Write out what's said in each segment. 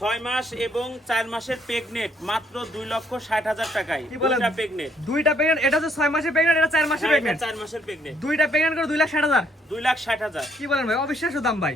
ছয় মাস এবং চার মাসের প্রেগনেট মাত্র দুই লক্ষ ষাট হাজার টাকায়। দুইটা প্রেগনেট দুইটা প্রেগনেন্ট এটা হচ্ছে ছয় মাসের প্রেগনেন্ট এটা চার মাসের প্রেগনেন্ট চার মাসের প্রেগনেট দুইটা প্রেগনেন্ট করে দুই লাখ ষাট হাজার? দুই লাখ ষাট হাজার। কি বলেন ভাই অবিশ্বাস্য দাম ভাই।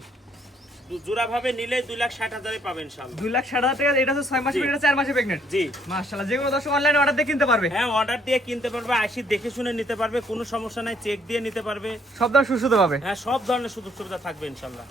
জোড়া ভাবে নিলে দুই লাখ ষাট হাজারে পাবেন ইনশাল্লাহ দুই লাখ ষাট হাজার টাকা এটা হচ্ছে ছয় মাসের। প্রেগনেন্ট চার মাসের প্রেগনেন্ট জি। মাশাআল্লাহ যেগুলো দর্শক অনলাইনে অর্ডার দিয়ে কিনতে পারবে। হ্যাঁ অর্ডার দিয়ে কিনতে পারবে আসি দেখে শুনে নিতে পারবে কোনো সমস্যা নাই চেক দিয়ে নিতে পারবে। সব দাম সুস্থ পাবে। হ্যাঁ সব ধরনের সুযোগ সুবিধা থাকবে ইনশাল্লাহ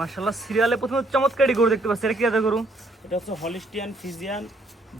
মাশাআল্লাহ সিরিয়ালে প্রথমে চমৎকারি গরু দেখতে পাচ্ছি। এটা কি জাতের গরু? এটা হচ্ছে হলিস্টিয়ান ফিজিয়ান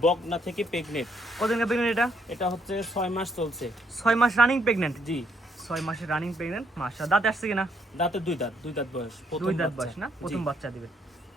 বগনা থেকে প্রেগনেন্ট কতদিন প্রেগনেন্ট এটা? এটা হচ্ছে ছয় মাস চলছে। ছয় মাস রানিং প্রেগনেন্ট জি। ছয় মাসের রানিং প্রেগনেন্ট মাসা দাঁত আসছে কিনা? দাঁতে দুই দাঁত দুই দাঁত বয়স প্রথম দুই দাঁত বয়স না? প্রথম বাচ্চা দিবে।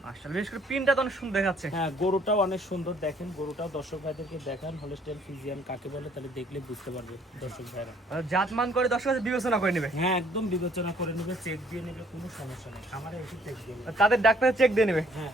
মাশাআল্লাহ বিশেষ করে পিনটা তো অনেক সুন্দর দেখাচ্ছে। হ্যাঁ গরুটাও অনেক সুন্দর দেখেন গরুটাও দর্শক ভাইদেরকে দেখান হলিস্টিয়ান ফিজিয়ান কাকে বলে তাহলে দেখলে বুঝতে পারবে দর্শক ভাইরা। জাত মান করে দর্শক বিবেচনা করে নেবে। হ্যাঁ একদম বিবেচনা করে নেবে চেক দিয়ে নেবে কোনো সমস্যা নেই। আমার এসে চেক দিয়ে নেবে। তাদের ডাক্তার চেক দিয়ে নেবে। হ্যাঁ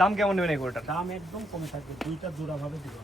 দাম কেমন নেবেন এই গরুটার? দাম একদম কমে থাকবে দুইটা জোড়া ভাবে দিব।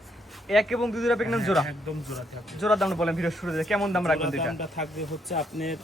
এক এবং দুই জোড়া একদম জোড়া থাকবে। জোড়া দাম বলেন ভিডিও শুরুতে কেমন দাম রাখবেন দুইটা? দামটা থাকবে হচ্ছে আপনার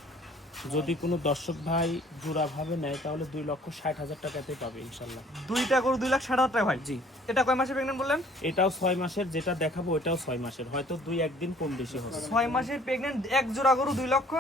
যদি কোনো দর্শক ভাই জোড়া ভাবে নেয় তাহলে দুই লক্ষ ষাট হাজার টাকাতেই পাবে ইনশাল্লাহ। দুইটা গরু দুই লাখ ষাট হাজার টাকা ভাই? জি। এটা কয় মাসে প্রেগনেন্ট বললেন? এটাও ছয় মাসের যেটা দেখাবো ওটাও ছয় মাসের। হয়তো দুই একদিন কম বেশি হবে। ছয় মাসের প্রেগনেন্ট এক জোড়া গরু দুই লক্ষ?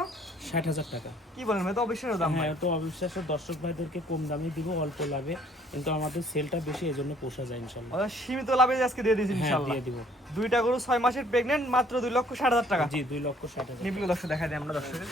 ষাট হাজার টাকা। কি বলেন ভাই তো অবশ্যই দাম হ্যাঁ তো অবিশ্বাস্য দর্শক ভাইদেরকে কম দামে দিব অল্প লাভে। কিন্তু আমাদের সেলটা বেশি এজন্য পোষা যায় ইনশাল্লাহ। সীমিত লাভে আজকে দিয়ে দিয়েছি হ্যাঁ ইনশাআল্লাহ দিয়ে দিব। দুইটা গরু ছয় মাসের প্রেগনেন্ট মাত্র দুই লক্ষ ষাট হাজার টাকা। জি দুই লক্ষ ষাট হাজার দর্শক দেখা দিই আমরা দর্শকের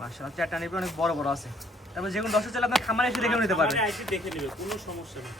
মাশাআল্লাহ চারটা নিবি অনেক বড় বড় আছে। তারপর যে কোনো দর্শক চাইলে আপনার খামারে এসে দেখে নিতে পারবে আমারে দেখে নেবে কোনো সমস্যা নেই।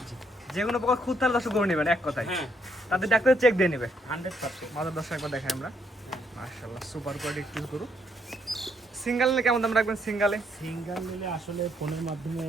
যে কোনো প্রকার খুদ তাহলে দর্শক গরু নেবেন এক কথায়। হ্যাঁ। তাদের ডাক্তার চেক দিয়ে নেবে। হান্ড্রেড পার্সেন্ট মাদার দর্শক একবার দেখাই আমরা। মাশাআল্লাহ সুপার কোয়ালিটি একটু গরু। সিঙ্গেল নিলে কেমন দাম রাখবেন সিঙ্গেলে সিঙ্গাল নিলে আসলে ফোনের মাধ্যমে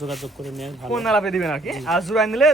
যোগাযোগ করে কোন আলাপে দিবেন আর কি। আর জোড়ায় নিলে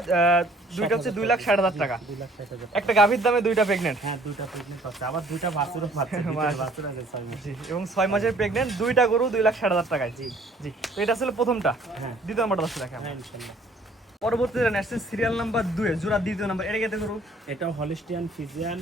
দুইটা হচ্ছে দুই লাখ ষাট হাজার টাকা। দুই লাখ ষাট হাজার একটা গাভীর দামে দুইটা প্রেগনেন্ট হ্যাঁ দুইটা প্রেগনেন্ট পাচ্ছে আবার দুইটা বাছুরও পাচ্ছে বাছুর। আছে ছয় মাস এবং ছয় মাসের প্রেগনেন্ট দুইটা গরু দুই লাখ ষাট হাজার টাকায়। জি। জি তো এটা আসলে প্রথমটা। হ্যাঁ। দ্বিতীয় নাম্বারটা হ্যাঁ পরবর্তীতে আসছে সিরিয়াল নাম্বার দুই জোড়া দ্বিতীয় নাম্বার এটা কেটে এটাও হলিস্টিয়ান ফিজিয়ান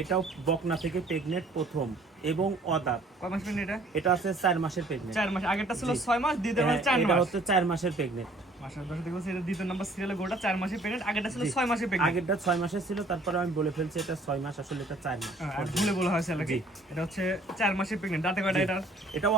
এটাও বকনা থেকে প্রেগনেন্ট প্রথম এবং অদাপ কয় মাস প্রেগনেন্ট এটা? এটা আছে চার মাসের প্রেগনেন্ট। চার মাস আগেরটা ছিল জি। ছয় মাস দ্বিতীয় মাস চার এটা মাস। হচ্ছে মাসের প্রেগনেন্ট। মাসের এটা দ্বিতীয় নাম্বার সিরিয়ালে গোটা চার মাসের প্রেগনেন্ট আগেরটা ছিল ছয় মাসের প্রেগনেন্ট। আগেরটা ছয় মাসের ছিল তারপরে আমি বলে ফেলছি এটা ছয় মাস আসলে এটা চার মাস। আর ভুলে বলা হয়েছে আর কি এটা হচ্ছে চার মাসের প্রেগনেন্ট। দাঁতে কয়টা এটা? এটা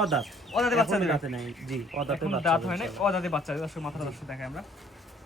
অদাতে বাচ্চা দাঁতে নাই। জি অদাতে বাচ্চা দাঁত হয় না অদাতে বাচ্চা। দর্শক মাথাটা দর্শক দেখাই আমরা।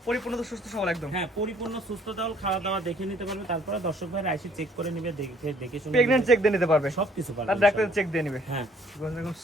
পরিপূর্ণ সুস্থ সবল একদম। হ্যাঁ পরিপূর্ণ সুস্থ দল খাওয়া দাওয়া দেখে নিতে পারবে তারপরে দর্শক ভাইরা এসে চেক করে নিবে দেখে দেখে শুনে প্রেগনেন্ট চেক দিয়ে নিতে পারবে। সব কিছু পারবে তার ডাক্তার চেক দিয়ে নিবে। হ্যাঁ।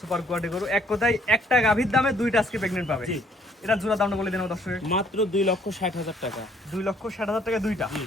সুপার কোয়ালিটি গরু। এক কথায় একটা গাভীর দামে দুইটা আজকে প্রেগনেন্ট পাবে। জি। এটা জোড়া দামটা বলে দেন দর্শক মাত্র দুই লক্ষ ষাট হাজার টাকা। দুই লক্ষ ষাট হাজার টাকা দুইটা। জি।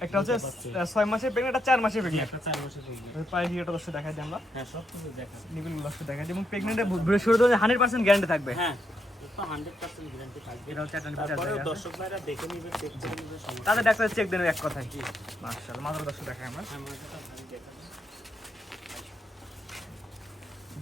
একটা হচ্ছে বুঝতে পারছি। আহ, ছয় মাসের প্রেগনেন্ট একটা চার মাসের প্রেগনেন্ট একটা চার মাসের pregnant। পায়ে ভিডিওটা দর্শক দেখাই দিই আমরা। হ্যাঁ সব কিছু দেখা নিবিল দর্শক দেখাই দিই। এবং শুরু হান্ড্রেড পার্সেন্ট গ্যারান্টি থাকবে। হ্যাঁ। দর্শক ভাইরা দেখে নিবে চেক করে নিবে তাদের ডাক্তার চেক দেন এক কথায়। জি। মার্শাল মাত্র দর্শক দেখাই আমরা। হ্যাঁ।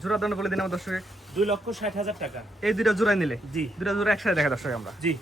জোড়া দাম বলে দিন আমার দর্শক দুই লক্ষ ষাট হাজার টাকা। এই দুটা জোড়ায় নিলে। জি। দুটা জোড়া একসাথে দেখা দর্শক আমরা। জি।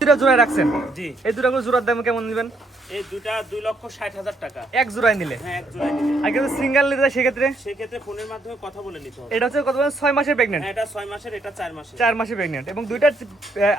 দুইটা জোড়ায় রাখছেন? জি। এই দুটা করে জোড়ার দাম কেমন নেবেন? এই দুটা দুই লক্ষ ষাট হাজার টাকা। এক জোড়ায় নিলে? হ্যাঁ এক জোড়ায় নিলে। আর কিন্তু সিঙ্গেল নিতে সেক্ষেত্রে? সেক্ষেত্রে ফোনের মাধ্যমে কথা বলে নিতে হবে। এটা হচ্ছে কত বলেন? ছয় মাসের প্রেগনেন্ট হ্যাঁ এটা ছয় মাসের এটা চার মাসের। চার মাসের প্রেগনেন্ট এবং দুইটা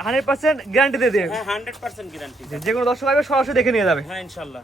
হান্ড্রেড পার্সেন্ট গ্যারান্টি দিয়ে দেবে হ্যাঁ হান্ড্রেড পার্সেন্ট গ্যারান্টি যে কোনো দর্শক আসবে সরাসরি দেখে নিয়ে যাবে। হ্যাঁ ইনশাল্লাহ।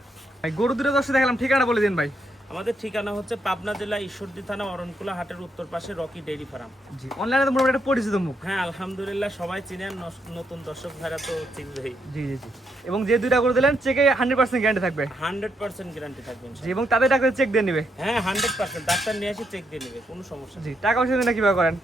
গরু দুটো দর্শক দেখালাম ঠিকানা বলে দিন ভাই। আমাদের ঠিকানা হচ্ছে পাবনা জেলা ঈশ্বরদী থানা অরণকুলা হাটের উত্তর পাশে রকি ডেইরি ফার্ম। জি অনলাইনে তো মোটামুটি পরিচিত মুখ। হ্যাঁ আলহামদুলিল্লাহ সবাই চিনেন নতুন দর্শক ভাইরা তো চিনবেই। জি জি জি। এবং যে দুইটা করে দিলেন চেকে হান্ড্রেড পার্সেন্ট গ্যারান্টি থাকবে। হান্ড্রেড পার্সেন্ট গ্যারান্টি থাকবে জি এবং তাদের ডাক্তার চেক দিয়ে নেবে। হ্যাঁ হান্ড্রেড পার্সেন্ট ডাক্তার নিয়ে এসে চেক দিয়ে নেবে কোনো সমস্যা জি টাকা পয়সা দিন কীভাবে করেন?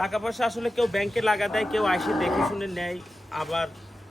টাকা পয়সা আসলে কেউ ব্যাংকে লাগা দেয় কেউ আইসি দেখে শুনে নেয় আবার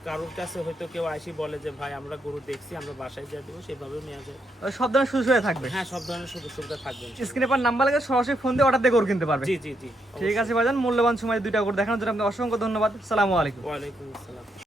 কারোর কাছে হয়তো কেউ আইসি বলে যে ভাই আমরা গরু দেখছি আমরা বাসায় যা দেবো সেভাবেও নেওয়া যায়। সব ধরনের সুযোগ সুবিধা থাকবে? হ্যাঁ সব ধরনের সুযোগ সুবিধা থাকবে স্ক্রিনে পার নাম্বার লাগে সরাসরি ফোন দিয়ে অর্ডার দিয়ে গরু কিনতে পারবে। জি জি জি ঠিক আছে ভাইজান মূল্যবান সময় দুইটা গরু দেখানোর জন্য আপনাকে অসংখ্য ধন্যবাদ। সালামু আলাইকুম। ওয়ালাইকুম আসসালাম।